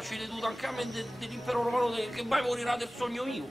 Tutankhamen de- dell'impero romano che mai morirà del sogno mio.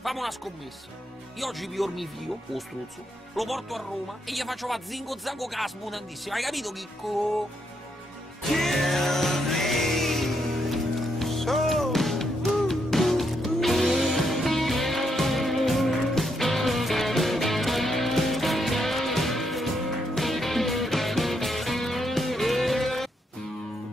Fammi una scommessa. Io oggi vi ormifio, o struzzo, lo porto a Roma e gli faccio va zingo zango casmo tantissimo. Hai capito, Chicco?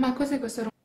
Ma cos'è questo rumore?